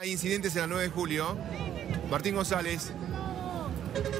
Hay incidentes en la 9 de julio. Martín González.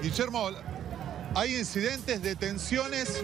Guillermo, hay incidentes, detenciones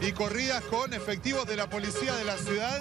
y corridas con efectivos de la policía de la ciudad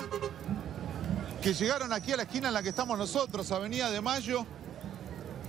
que llegaron aquí a la esquina en la que estamos nosotros, Avenida de Mayo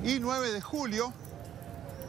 y 9 de julio.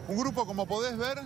Un grupo, como podés ver,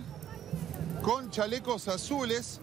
con chalecos azules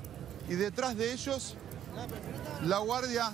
y detrás de ellos la Guardia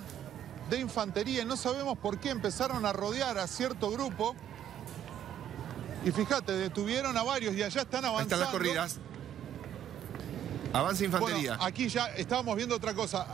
de Infantería. Y no sabemos por qué empezaron a rodear a cierto grupo. Y fíjate, detuvieron a varios y allá están Ahí avanzando. están las corridas. Avanza infantería. Bueno, aquí ya estábamos viendo otra cosa.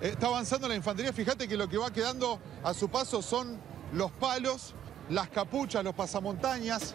Está avanzando la infantería. Fíjate que lo que va quedando a su paso son los palos, las capuchas, los pasamontañas.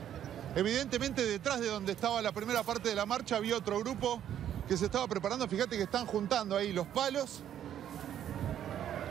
Evidentemente detrás de donde estaba la primera parte de la marcha había otro grupo que se estaba preparando. Fíjate que están juntando ahí los palos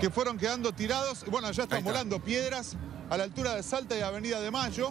que fueron quedando tirados. Bueno, ya Ahí están está. volando piedras a la altura de Salta y Avenida de Mayo.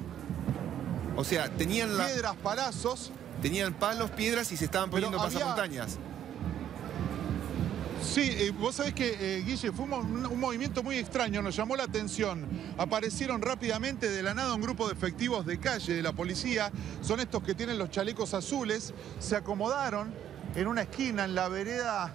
O sea, tenían, la, Piedras, palazos. tenían palos, piedras y se estaban poniendo había- pasamontañas. Sí, eh, vos sabés que, eh, Guille, fue un, un movimiento muy extraño, nos llamó la atención. Aparecieron rápidamente de la nada un grupo de efectivos de calle de la policía, son estos que tienen los chalecos azules, se acomodaron en una esquina en la vereda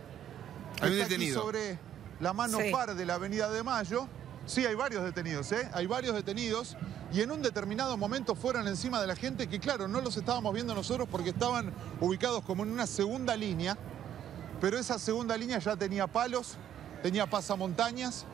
Hay un está aquí detenido. sobre la mano Sí. par de la Avenida de Mayo. Sí, hay varios detenidos, ¿eh? Hay varios detenidos y en un determinado momento fueron encima de la gente que, claro, no los estábamos viendo nosotros porque estaban ubicados como en una segunda línea, pero esa segunda línea ya tenía palos, tenía pasamontañas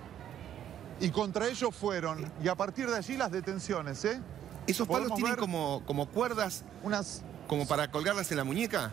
y contra ellos fueron. Y a partir de allí las detenciones, ¿eh? ¿Esos palos tienen como, como cuerdas, Unas como para colgarlas en la muñeca?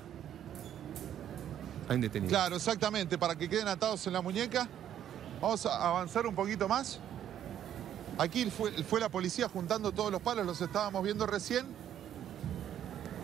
Hay un detenido. Claro, exactamente, para que queden atados en la muñeca. Vamos a avanzar un poquito más. Aquí fue, fue la policía juntando todos los palos, los estábamos viendo recién.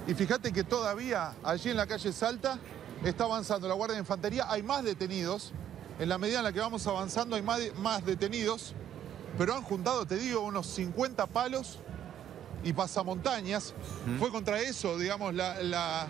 Y fíjate que todavía allí en la calle Salta está avanzando la Guardia de Infantería. Hay más detenidos. En la medida en la que vamos avanzando hay más, más detenidos. Pero han juntado, te digo, unos 50 palos y pasamontañas. Fue contra eso, digamos, la- la-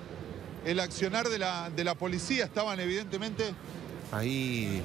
el accionar de la, de la policía. Estaban evidentemente Ahí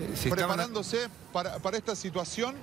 eh, estaban... preparándose para, para esta situación.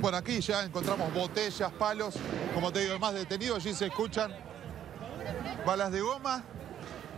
Bueno, aquí ya encontramos botellas, palos, como te digo, el más detenido, allí se escuchan balas de goma.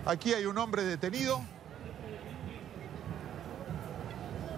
Aquí hay un hombre detenido.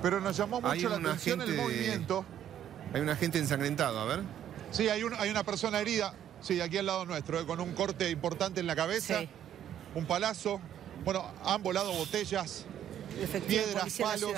Pero nos llamó mucho la atención el movimiento. Hay un agente ensangrentado, a ver. Sí, hay, un- hay una persona herida, sí, aquí al lado nuestro, eh, con un corte importante en la cabeza, Sí. un palazo. Bueno, han volado botellas, efectivo de piedras, la palos.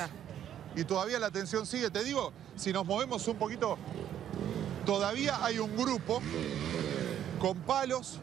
Y todavía la tensión sigue. Te digo, si nos movemos un poquito, todavía hay un grupo con palos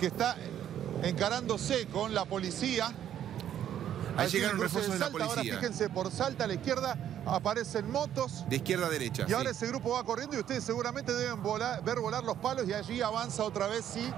que está encarándose con la policía. Ahí llegaron refuerzos de la Salta. policía. Ahora fíjense, por Salta a la izquierda aparecen motos. De izquierda a derecha. Y ahora sí. ese grupo va corriendo y ustedes seguramente deben volar- ver volar los palos y allí avanza otra vez, sí,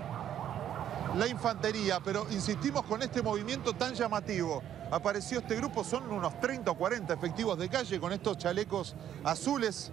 la infantería. Pero insistimos con este movimiento tan llamativo. Apareció este grupo, son unos 30 o 40 efectivos de calle con estos chalecos azules.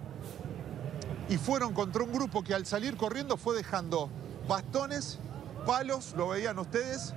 Y fueron contra un grupo que al salir corriendo fue dejando bastones, palos, lo veían ustedes,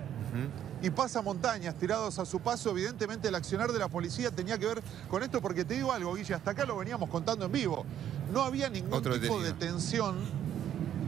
y pasamontañas tirados a su paso. Evidentemente el accionar de la policía tenía que ver con esto, porque te digo algo, Guille, hasta acá lo veníamos contando en vivo. No había ningún Otro tipo detenido. de tensión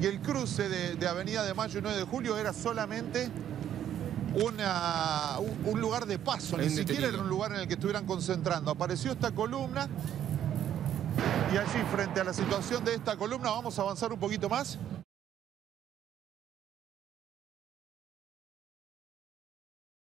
y el cruce de, de Avenida de Mayo y 9 de Julio era solamente una, un, un lugar de paso, ni siquiera detenido. era un lugar en el que estuvieran concentrando. Apareció esta columna y allí frente a la situación de esta columna vamos a avanzar un poquito más.